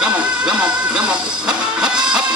Come on, come on, come on. Hop, hop, hop.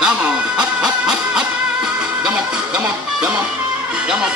Come on, hop, hop, hop, hop. Come on, come on, come on, come on.